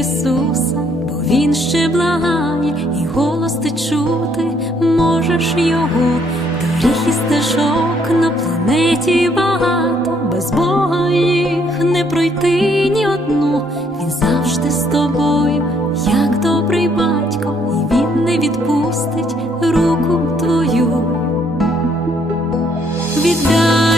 Ісуса, бо Він ще благає, і голос ти чути можеш його. Доріг і стежок на планеті багато, без Бога їх не пройти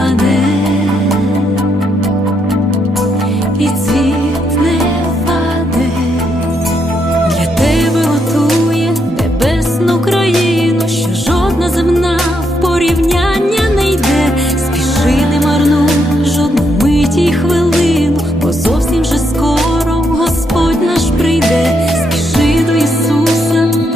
цвіт не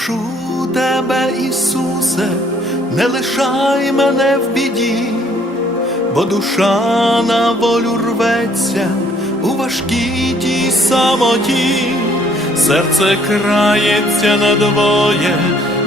прошу тебе, Ісусе, не лишай мене в біді, бо душа на волю рветься у важкій тій самоті, серце крається надвоє,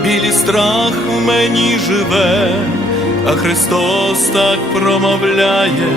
білі страх в мені живе, а Христос так промовляє,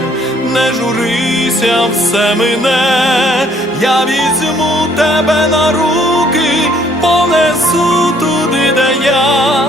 не журися, все мине, я візьму тебе на руки, понесу туди, де я,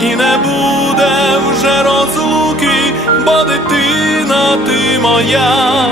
і не буде вже розлуки, бо дитина ти моя,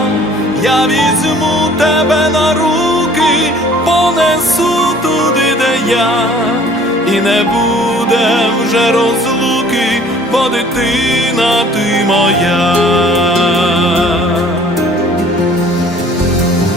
я візьму тебе на руки, понесу туди, де я, і не буде вже розлуки, бо дитина ти моя.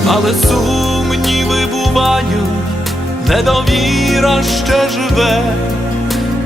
Але сумніви бувають, недовіра ще живе,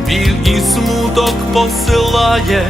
біль і смуток посилає,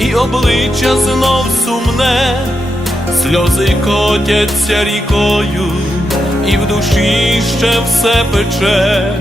і обличчя знов сумне, сльози котяться рікою, і в душі ще все пече,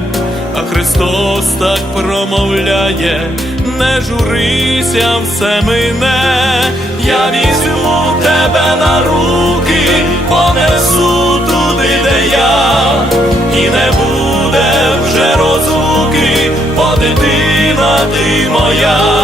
а Христос так промовляє, не журися все мине, я візьму тебе на руки, понесу туди, де я, і не буде вже розлуки, бо дитина ти моя.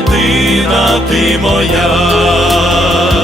Дитина ти моя.